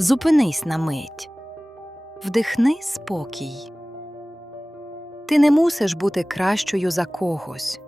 Зупинись на мить. Вдихни спокій. Ти не мусиш бути кращою за когось,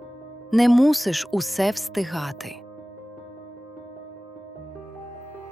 не мусиш усе встигати.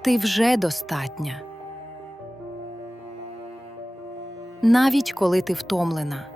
Ти вже достатня. Навіть коли ти втомлена.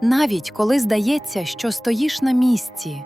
Навіть коли здається, що стоїш на місці.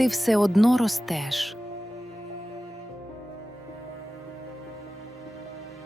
Ти все одно ростеш.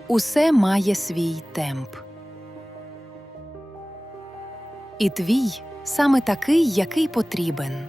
Усе має свій темп. І твій саме такий, який потрібен.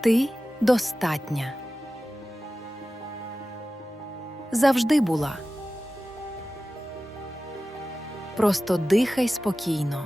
Ти достатня. Завжди була. Просто дихай спокійно.